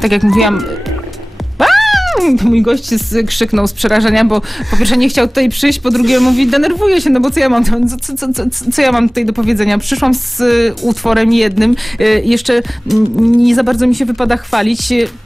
Tak jak mówiłam, mój gość krzyknął z przerażenia, bo po pierwsze nie chciał tutaj przyjść, po drugie mówi, denerwuje się, no bo co ja mam, co, co, co, co ja mam tutaj do powiedzenia? Przyszłam z y, utworem jednym, y, jeszcze nie za bardzo mi się wypada chwalić.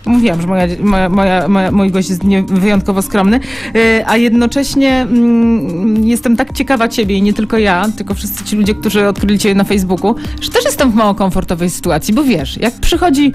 Mówiłam, że moja, moja, moja, moja mój gość jest wyjątkowo skromny, y, a jednocześnie mm, jestem tak ciekawa ciebie i nie tylko ja, tylko wszyscy ci ludzie, którzy odkryli cię na Facebooku, że też jestem w mało komfortowej sytuacji, bo wiesz, jak przychodzi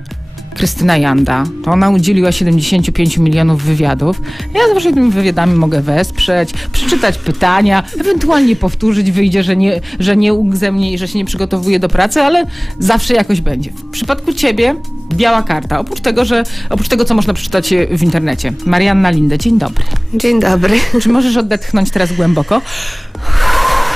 Krystyna Janda, to ona udzieliła 75 milionów wywiadów. Ja zawsze tymi wywiadami mogę wesprzeć, przeczytać pytania, ewentualnie powtórzyć, wyjdzie, że nie, że nie ze mnie i że się nie przygotowuje do pracy, ale zawsze jakoś będzie. W przypadku ciebie biała karta. Oprócz tego, że oprócz tego, co można przeczytać w internecie. Marianna Linde, dzień dobry. Dzień dobry. Czy możesz odetchnąć teraz głęboko?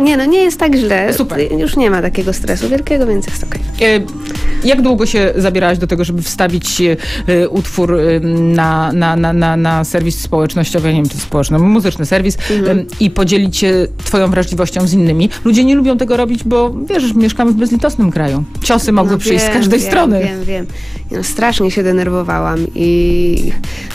Nie, no nie jest tak źle. Super. Już nie ma takiego stresu wielkiego, więc jest okej. Okay. Jak długo się zabierałaś do tego, żeby wstawić e, utwór e, na, na, na, na, na serwis społecznościowy, nie wiem czy społeczny, muzyczny serwis mhm. i podzielić się twoją wrażliwością z innymi? Ludzie nie lubią tego robić, bo wiesz, mieszkamy w bezlitosnym kraju. Ciosy mogły no, przyjść wiem, z każdej wiem, strony. Wiem, wiem. No, strasznie się denerwowałam i,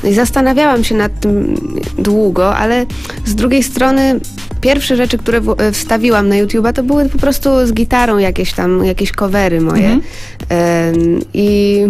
no i zastanawiałam się nad tym długo, ale z drugiej strony pierwsze rzeczy, które e, wstawiłam na YouTube'a, to były po prostu z gitarą jakieś tam, jakieś covery moje. Mhm. I,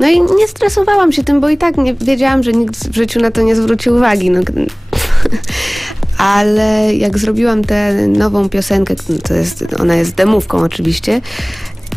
no i nie stresowałam się tym, bo i tak nie wiedziałam, że nikt w życiu na to nie zwróci uwagi. No, ale jak zrobiłam tę nową piosenkę, to jest, ona jest demówką oczywiście,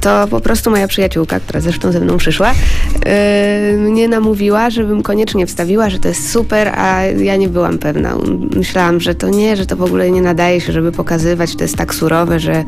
to po prostu moja przyjaciółka, która zresztą ze mną przyszła, yy, mnie namówiła, żebym koniecznie wstawiła, że to jest super, a ja nie byłam pewna. Myślałam, że to nie, że to w ogóle nie nadaje się, żeby pokazywać, to jest tak surowe, że...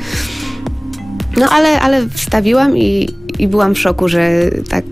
No ale, ale wstawiłam i, i byłam w szoku, że tak,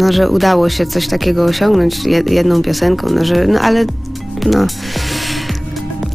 no, że udało się coś takiego osiągnąć jedną piosenką, no, że, no ale no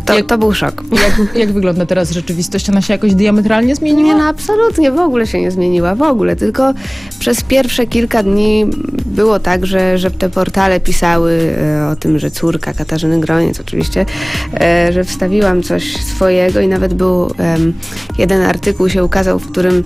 to, jak, to był szok. Jak, jak, wygląda teraz rzeczywistość? Ona się jakoś diametralnie zmieniła? Nie, no absolutnie, w ogóle się nie zmieniła, w ogóle. Tylko przez pierwsze kilka dni było tak, że, że te portale pisały e, o tym, że córka Katarzyny Groniec oczywiście, e, że wstawiłam coś swojego i nawet był jeden artykuł się ukazał, w którym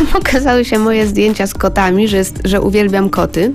pokazały się moje zdjęcia z kotami, że, jest, że uwielbiam koty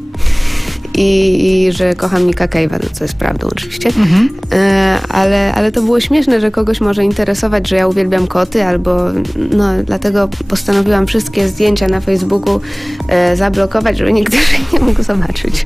i, i że kocham Nika Cave'a, no, co jest prawdą oczywiście. Mhm. E, ale, ale to było śmieszne, że kogoś może interesować, że ja uwielbiam koty, albo no dlatego postanowiłam wszystkie zdjęcia na Facebooku e, zablokować, żeby nikt nie mógł zobaczyć.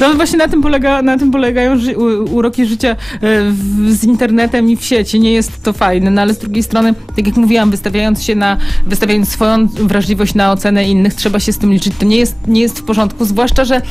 No właśnie na tym, polega, na tym polegają ży uroki życia e, w, z internetem i w sieci. Nie jest to fajne, no ale z drugiej strony, tak jak mówiłam, wystawiając się na, wystawiając swoją wrażliwość na ocenę innych, trzeba się z tym liczyć. To nie jest, nie jest w porządku, zwłaszcza, że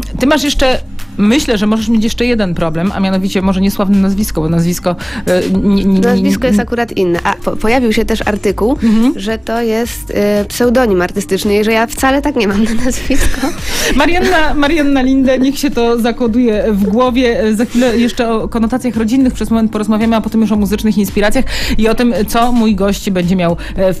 ty masz jeszcze Myślę, że możesz mieć jeszcze jeden problem, a mianowicie może niesławne nazwisko, bo nazwisko... E, nie, nie, nazwisko jest akurat inne. A po, pojawił się też artykuł, mhm. że to jest y, pseudonim artystyczny i że ja wcale tak nie mam na nazwisko. Marianna, Marianna Linde, niech się to zakoduje w głowie. Za chwilę jeszcze o konotacjach rodzinnych przez moment porozmawiamy, a potem już o muzycznych inspiracjach i o tym, co mój gość będzie miał e, w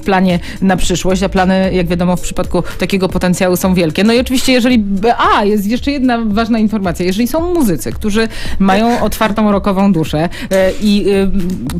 planie na przyszłość. A plany, jak wiadomo, w przypadku takiego potencjału są wielkie. No i oczywiście, jeżeli... A, jest jeszcze jedna ważna informacja jeżeli są muzycy, którzy mają otwartą rokową duszę e, i e,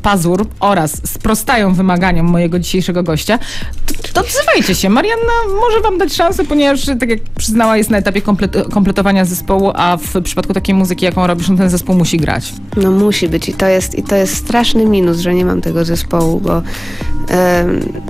pazur oraz sprostają wymaganiom mojego dzisiejszego gościa, to, to odzywajcie się. Marianna może wam dać szansę, ponieważ, tak jak przyznała, jest na etapie komplet kompletowania zespołu, a w przypadku takiej muzyki, jaką robisz, no ten zespół musi grać. No musi być i to jest, i to jest straszny minus, że nie mam tego zespołu, bo um,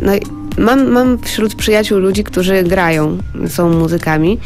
no, mam, mam wśród przyjaciół ludzi, którzy grają, są muzykami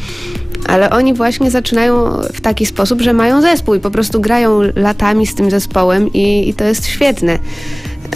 ale oni właśnie zaczynają w taki sposób, że mają zespół i po prostu grają latami z tym zespołem i, i to jest świetne.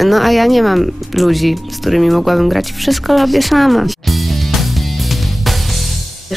No a ja nie mam ludzi, z którymi mogłabym grać. Wszystko robię sama.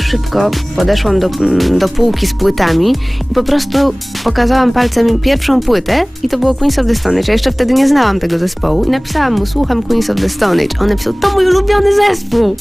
Szybko podeszłam do, do półki z płytami i po prostu pokazałam palcem pierwszą płytę i to było Queens of the Stone Age. Ja jeszcze wtedy nie znałam tego zespołu i napisałam mu, słucham Queens of the Stone Age. On napisał, to mój ulubiony zespół!